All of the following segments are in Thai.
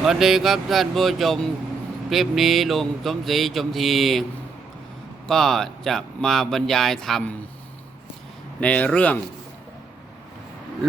สวัสดีครับท่านผู้ชมคลิปนี้ลุงสมศรีจมที ก็จะมาบรรยายธรรม ในเรื่อง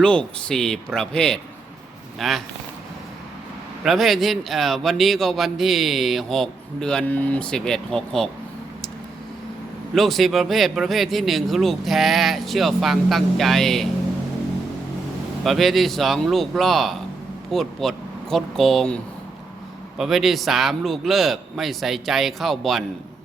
ลูกสี่ประเภทนะประเภทที่วันนี้ก็วันที่ 6 เดือน 11 66 ลูกสี่ประเภทประเภทที่หนึ่งคือลูกแท้เชื่อฟังตั้งใจ ประเภทที่สองลูกล่อพูดปด คดโกง ประเภทที่สามลูกเลิกไม่ใส่ใจเข้าบ่อน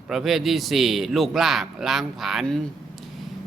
ประเภทที่สี่ลูกลากล้างผาน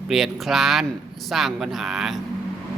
เปลี่ยนคลานสร้างปัญหา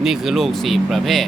นี่คือลูกสี่ประเภท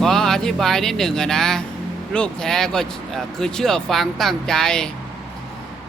ขออธิบายนิดหนึ่งนะ ลูกแท้ก็คือเชื่อฟังตั้งใจ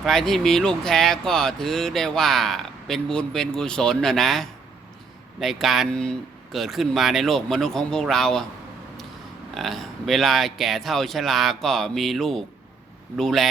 ใครที่มีลูกแท้ก็ถือได้ว่าเป็นบุญเป็นกุศลนะนะ ในการเกิดขึ้นมาในโลกมนุษย์ของพวกเรา เวลาแก่เท่าชราก็มีลูกดูแล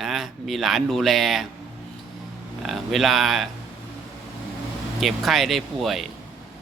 นะมีหลานดูแล เวลาเจ็บไข้ได้ป่วย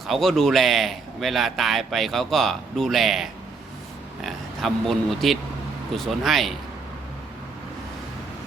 เขาก็ดูแล เวลาตายไปเขาก็ดูแลทำบุญอุทิศกุศลให้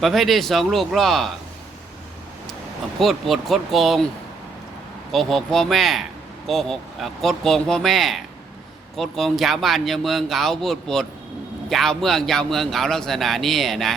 ประเภทที่สองลูกล่อพูดปวดคดโกงโกหกพ่อแม่โกหกเอ่อกดโกงพ่อแม่ กดโกงชาวบ้านชาวเมืองเขาพูดปดชาวเมืองชาวเมืองเขาลักษณะนี้นะ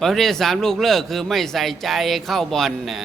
ประเภทสามลูกเลิกคือไม่ใส่ใจเข้าบอลนะ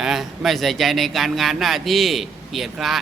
นะไม่ใส่ใจในการงานหน้าที่เกียรติคร้า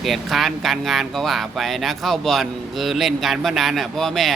เกียรติค้านการงานก็ว่าไปนะ เข้าบอลคือเล่นการพนันอะพ่อแม่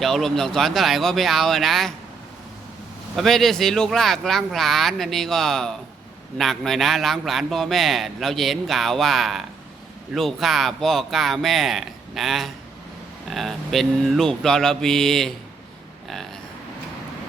จะอบรมสั่งสอนเท่าไหร่ก็ไม่เอาอะนะ ประเภทที่สี่ลูกลากล้างผลาญอันนี้ก็หนักหน่อยนะล้างผลาญพ่อแม่ เราจะเห็นข่าวว่า ลูกฆ่าพ่อฆ่าแม่นะเป็นลูกดอลบี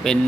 เป็น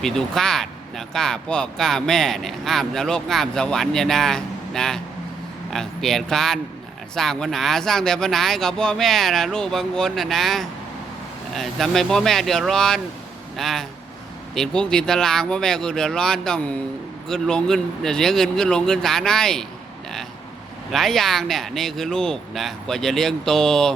ปิตุคาตนะฆ่าพ่อฆ่าแม่เนี่ยห้ามนรกห้ามสวรรค์เนี่ยนะนะเกลียดคร้านสร้างปัญหาสร้างแต่ปัญหาให้กับพ่อแม่นะลูกบางคนนะนะทำไมพ่อแม่เดือดร้อนนะติดคุกติดตารางพ่อแม่ก็เดือดร้อนต้องขึ้นลงขึ้นเสียเงินขึ้นลงขึ้นศาลให้ นะหลายอย่างเนี่ยนี่คือลูกนะกว่าจะเลี้ยงโต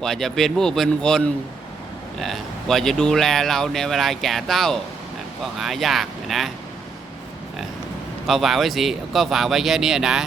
กว่าจะเป็นผู้เป็นคนนะกว่าจะดูแลเราในเวลาแก่เต้านะก็หายากนะนะก็ฝากไว้สิก็ฝากไว้แค่นี้นะ